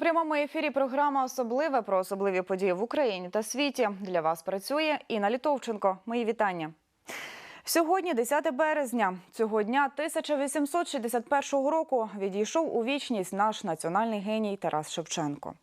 Прямому ефірі програма особливе про особливі події в Україні та світі. Для вас працює Інна Літовченко. Мої вітання. Сьогодні, 10 березня, цього дня 1861 року відійшов у вічність наш національний геній Тарас Шевченко.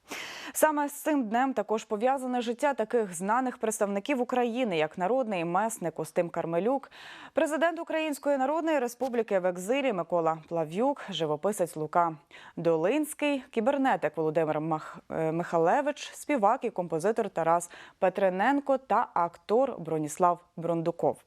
Саме з цим днем також пов'язане життя таких знаних представників України, як народний месник Устим Кармелюк, президент Української Народної Республіки в екзилі Микола Плав'юк, живописець Лука Долинський, кібернетик Володимир Мах... е, Михалевич, співак і композитор Тарас Петрененко та актор Броніслав Брондуков.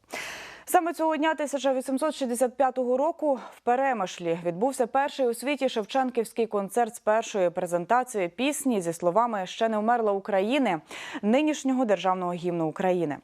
Саме цього дня 1865 року в Перемишлі відбувся перший у світі Шевченківський концерт з першої презентації пісні зі словами Ще не вмерла України нинішнього державного гімну України.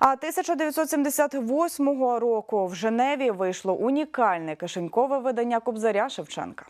А 1978 року в Женеві вийшло унікальне кишенькове видання Кобзаря Шевченка.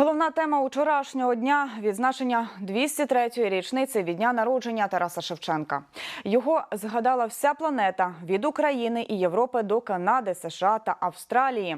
Головна тема вчорашнього дня відзначення 203-ї річниці від дня народження Тараса Шевченка. Його згадала вся планета від України і Європи до Канади, США та Австралії.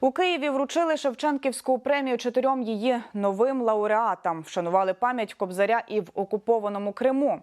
У Києві вручили Шевченківську премію чотирьом її новим лауреатам. Вшанували пам'ять Кобзаря і в окупованому Криму.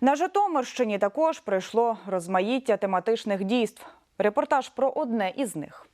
На Житомирщині також прийшло розмаїття тематичних дійств. Репортаж про одне із них.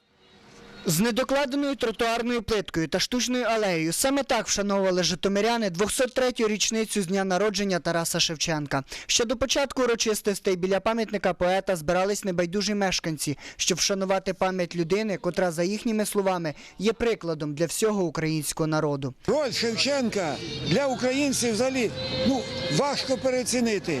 З недокладеною тротуарною плиткою та штучною алеєю саме так вшановували житомиряни 203-ю річницю з дня народження Тараса Шевченка. Ще до початку урочистостей біля пам'ятника поета збирались небайдужі мешканці, щоб вшанувати пам'ять людини, котра, за їхніми словами, є прикладом для всього українського народу. Роль Шевченка для українців взагалі ну, важко переоцінити,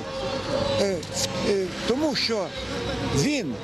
Е, е, тому що він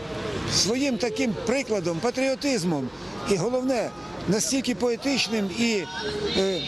своїм таким прикладом, патріотизмом і головне, настільки поетичним і е,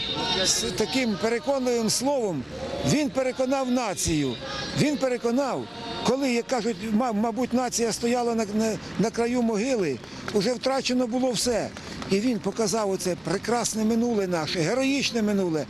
таким переконливим словом, він переконав націю. Він переконав, коли, як кажуть, ма- мабуть, нація стояла на, на, на краю могили, вже втрачено було все. І він показав оце прекрасне минуле наше, героїчне минуле.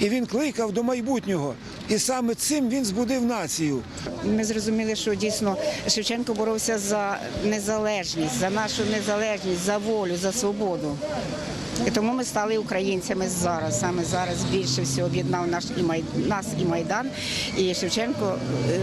І він кликав до майбутнього. І саме цим він збудив націю. Ми зрозуміли, що дійсно Шевченко боровся за незалежність, за нашу незалежність, за волю, за свободу. І тому ми стали українцями зараз. Саме зараз більше всього об'єднав наш і Май... нас і Майдан. І Шевченко е,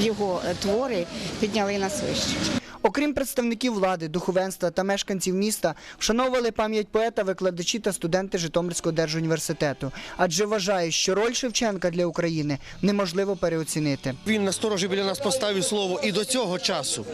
його твори підняли нас вище. Окрім представників влади, духовенства та мешканців міста, вшановували пам'ять поета, викладачі та студенти Житомирського держуніверситету, адже вважають, що роль Шевченка для України неможливо переоцінити. Він насторожі біля нас поставив слово, і до цього часу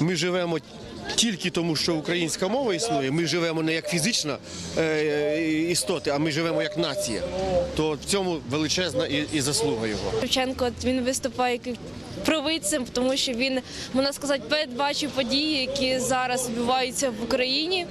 ми живемо тільки тому, що українська мова існує. Ми живемо не як фізична е, істота, а ми живемо як нація. То в цьому величезна і, заслуга його. Шевченко він виступає провидцем, тому що він, можна сказати, передбачив події, які зараз відбуваються в Україні.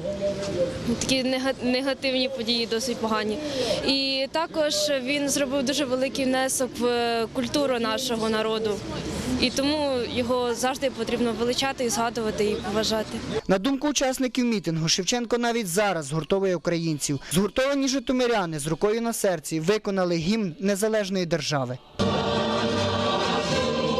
Такі нега- негативні події, досить погані. І також він зробив дуже великий внесок в культуру нашого народу. І тому його завжди потрібно величати і згадувати і поважати. На думку учасників мітингу, Шевченко навіть зараз згуртовує українців. Згуртовані житомиряни з рукою на серці виконали гімн незалежної держави.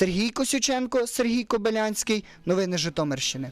Сергій Косюченко, Сергій Кобилянський. Новини Житомирщини.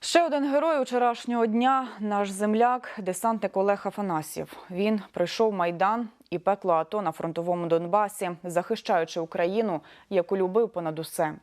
Ще один герой вчорашнього дня наш земляк, десантник Олег Афанасьєв. Він пройшов майдан і пекло АТО на фронтовому Донбасі, захищаючи Україну, яку любив понад усе.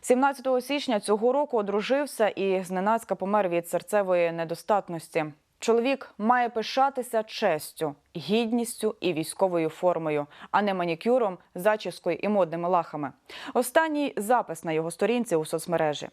17 січня цього року одружився і зненацька помер від серцевої недостатності. Чоловік має пишатися честю, гідністю і військовою формою, а не манікюром, зачіскою і модними лахами. Останній запис на його сторінці у соцмережі.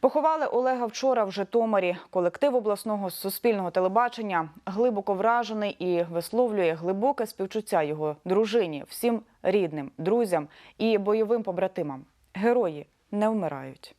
Поховали Олега вчора в Житомирі. Колектив обласного суспільного телебачення глибоко вражений і висловлює глибоке співчуття його дружині, всім рідним, друзям і бойовим побратимам. Герої не вмирають.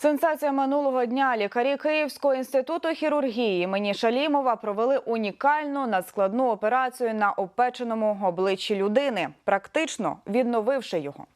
Сенсація минулого дня лікарі Київського інституту хірургії імені Шалімова провели унікальну надскладну операцію на опеченому обличчі людини, практично відновивши його.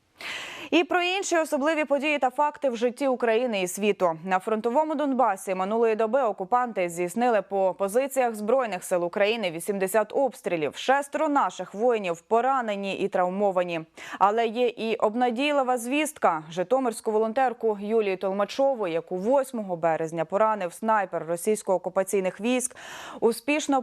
І про інші особливі події та факти в житті України і світу на фронтовому Донбасі минулої доби окупанти здійснили по позиціях збройних сил України 80 обстрілів. Шестеро наших воїнів поранені і травмовані. Але є і обнадійлива звістка. Житомирську волонтерку Юлію Толмачову, яку 8 березня поранив снайпер російсько-окупаційних військ, успішно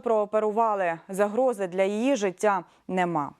прооперували. Загрози для її життя нема.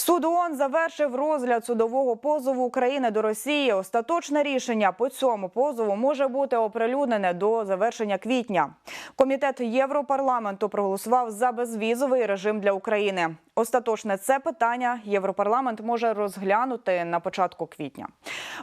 Суд ООН завершив розгляд судового позову України до Росії. Остаточне рішення по цьому позову може бути оприлюднене до завершення квітня. Комітет Європарламенту проголосував за безвізовий режим для України. Остаточне це питання Європарламент може розглянути на початку квітня.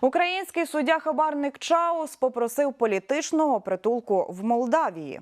Український суддя хабарник Чаус попросив політичного притулку в Молдавії.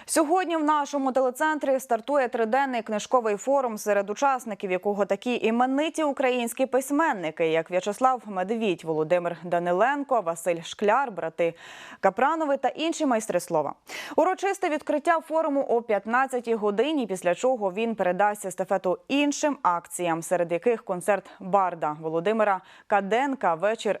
Сьогодні в нашому телецентрі стартує триденний книжковий форум, серед учасників якого такі імениті українські письменники, як В'ячеслав Медвідь, Володимир Даниленко, Василь Шкляр, брати Капранови та інші майстри слова. Урочисте відкриття форуму о 15-й годині, після чого він передасть естафету іншим акціям, серед яких концерт Барда Володимира Каденка, вечір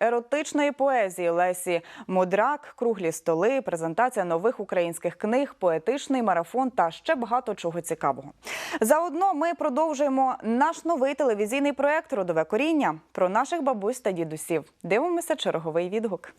еротичної поезії Лесі Модрак, круглі столи, презентація нових українських книг, поетичний марафон та ще багато чого цікавого. Заодно ми продовжуємо наш новий телевізійний проект Родове коріння про наших бабусь та дідусів. Дивимося черговий відгук.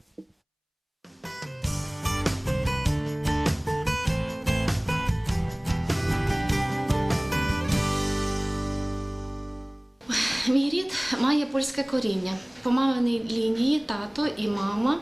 Мій рід має польське коріння. По маминій лінії тато і мама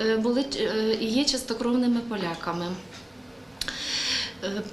е, були е, є чистокровними поляками,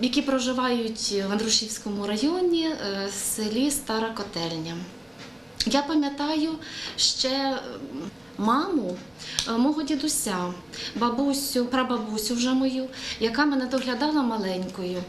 які проживають в Андрушівському районі, е, селі Стара Котельня. Я пам'ятаю ще е, маму е, мого дідуся, бабусю, прабабусю вже мою, яка мене доглядала маленькою,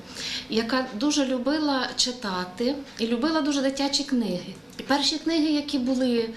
яка дуже любила читати і любила дуже дитячі книги. І перші книги, які були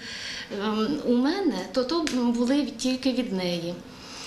ем, у мене, то то були тільки від неї.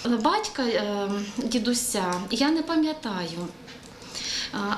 Батька ем, дідуся я не пам'ятаю.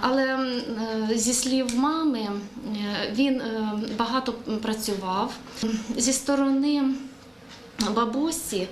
Але е, зі слів мами, е, він е, багато працював. Зі сторони бабусі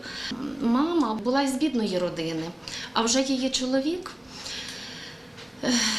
мама була із бідної родини, а вже її чоловік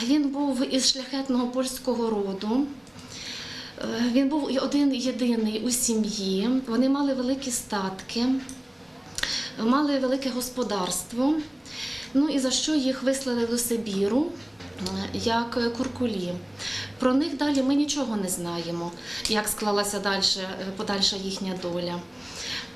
він був із шляхетного польського роду. Він був один єдиний у сім'ї. Вони мали великі статки, мали велике господарство. Ну і за що їх вислали до Сибіру як куркулі. Про них далі ми нічого не знаємо, як склалася далі, подальша їхня доля.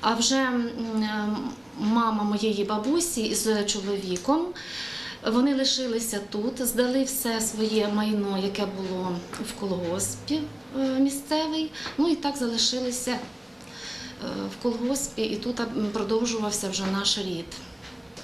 А вже е, мама моєї бабусі з чоловіком вони лишилися тут, здали все своє майно, яке було в колгоспі е, місцевий. Ну і так залишилися е, в колгоспі, і тут продовжувався вже наш рід.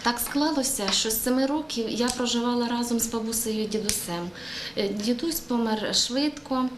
Так склалося, що з семи років я проживала разом з бабусею і дідусем. Е, Дідусь помер швидко.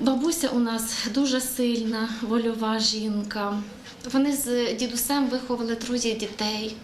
Бабуся у нас дуже сильна, вольова жінка. Вони з дідусем виховали троє дітей.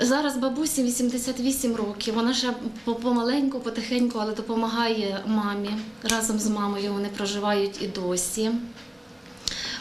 Зараз бабусі 88 років. Вона ще помаленьку, потихеньку, але допомагає мамі. Разом з мамою вони проживають і досі.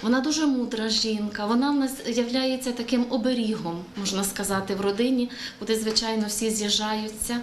Вона дуже мудра жінка. Вона в нас є таким оберігом, можна сказати, в родині, куди, звичайно, всі з'їжджаються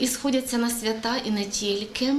і сходяться на свята, і не тільки.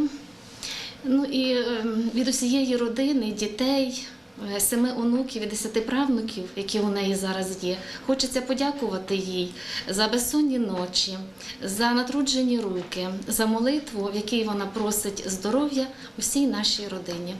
Ну і ем, від усієї родини, дітей, е, семи онуків і десяти правнуків, які у неї зараз є, хочеться подякувати їй за безсонні ночі, за натруджені руки, за молитву, в якій вона просить здоров'я усій нашій родині.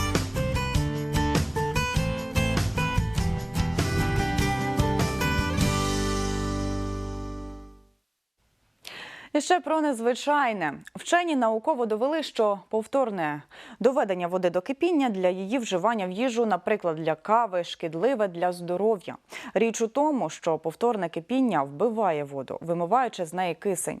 І ще про незвичайне. Вчені науково довели, що повторне доведення води до кипіння для її вживання в їжу, наприклад, для кави, шкідливе для здоров'я. Річ у тому, що повторне кипіння вбиває воду, вимиваючи з неї кисень.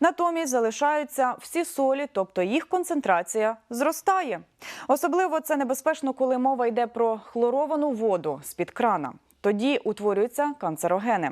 Натомість залишаються всі солі, тобто їх концентрація зростає. Особливо це небезпечно, коли мова йде про хлоровану воду з-під крана. Тоді утворюються канцерогени.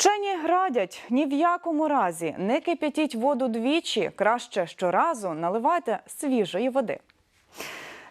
Вчені радять ні в якому разі не кип'ятіть воду двічі, краще щоразу наливайте свіжої води.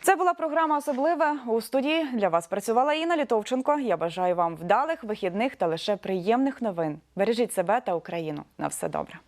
Це була програма особливе у студії. Для вас працювала Інна Літовченко. Я бажаю вам вдалих вихідних та лише приємних новин. Бережіть себе та Україну. На все добре.